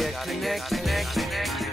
get connected.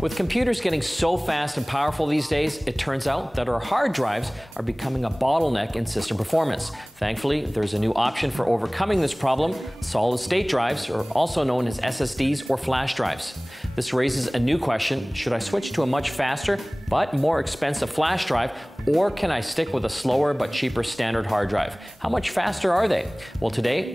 With computers getting so fast and powerful these days, it turns out that our hard drives are becoming a bottleneck in system performance. Thankfully, there's a new option for overcoming this problem. Solid state drives, or also known as SSDs or flash drives. This raises a new question. Should I switch to a much faster but more expensive flash drive, or can I stick with a slower but cheaper standard hard drive? How much faster are they? Well, today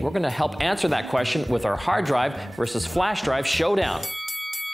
we're going to help answer that question with our hard drive versus flash drive showdown.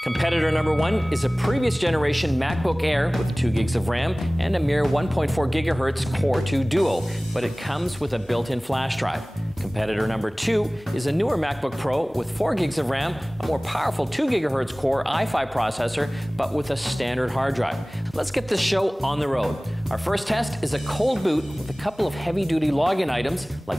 Competitor number one is a previous generation MacBook Air with 2 gigs of RAM and a mere 1.4 gigahertz Core 2 Duo, but it comes with a built-in flash drive. Competitor number two is a newer MacBook Pro with 4 gigs of RAM, a more powerful 2 gigahertz Core i5 processor, but with a standard hard drive. Let's get this show on the road. Our first test is a cold boot with a couple of heavy-duty login items like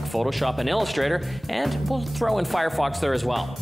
Photoshop and Illustrator, and we'll throw in Firefox there as well.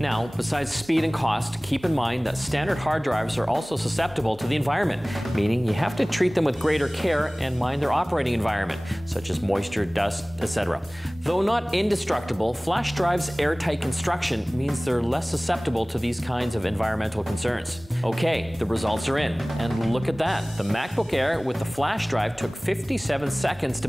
Now, besides speed and cost, keep in mind that standard hard drives are also susceptible to the environment, meaning you have to treat them with greater care and mind their operating environment, such as moisture, dust, etc. Though not indestructible, flash drives' airtight construction means they're less susceptible to these kinds of environmental concerns. Okay, the results are in, and look at that. The MacBook Air with the flash drive took 57 seconds to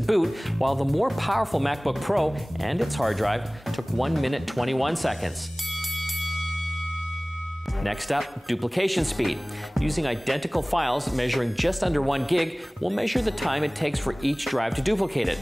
boot, while the more powerful MacBook Pro and its hard drive took 1 minute 21 seconds. Next up, duplication speed. Using identical files measuring just under 1 gig, we'll measure the time it takes for each drive to duplicate it.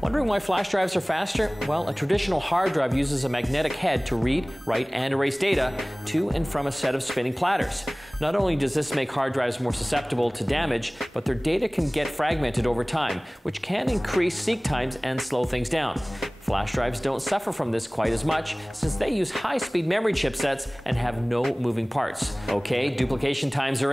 Wondering why flash drives are faster? Well, a traditional hard drive uses a magnetic head to read, write, and erase data to and from a set of spinning platters. Not only does this make hard drives more susceptible to damage, but their data can get fragmented over time, which can increase seek times and slow things down. Flash drives don't suffer from this quite as much since they use high-speed memory chipsets and have no moving parts. Okay, duplication times are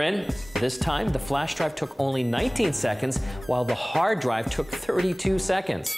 in. This time, the flash drive took only 19 seconds, while the hard drive took 32 seconds.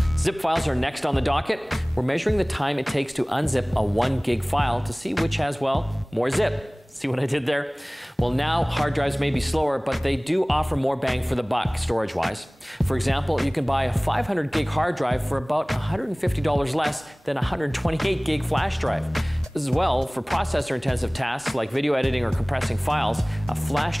Zip files are next on the docket. We're measuring the time it takes to unzip a 1 gig file to see which has, well, more zip. See what I did there? Well, now hard drives may be slower, but they do offer more bang for the buck storage-wise. For example, you can buy a 500 gig hard drive for about $150 less than a 128 gig flash drive. As well, for processor-intensive tasks like video editing or compressing files, a flash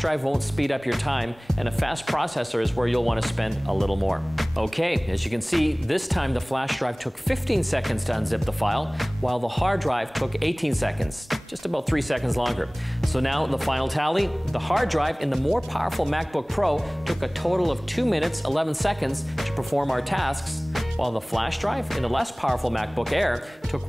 drive won't speed up your time, and a fast processor is where you'll want to spend a little more. Okay, as you can see, this time the flash drive took 15 seconds to unzip the file, while the hard drive took 18 seconds, just about 3 seconds longer. So now the final tally, the hard drive in the more powerful MacBook Pro took a total of 2 minutes 11 seconds to perform our tasks, while the flash drive in the less powerful MacBook Air took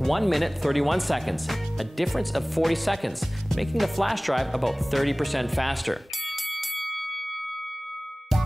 1 minute 31 seconds, a difference of 40 seconds, making the flash drive about 30% faster.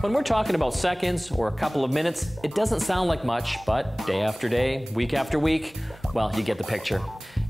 When we're talking about seconds or a couple of minutes, it doesn't sound like much, but day after day, week after week, well, you get the picture.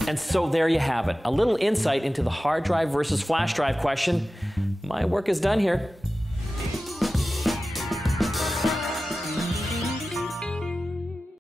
And so there you have it, a little insight into the hard drive versus flash drive question. My work is done here.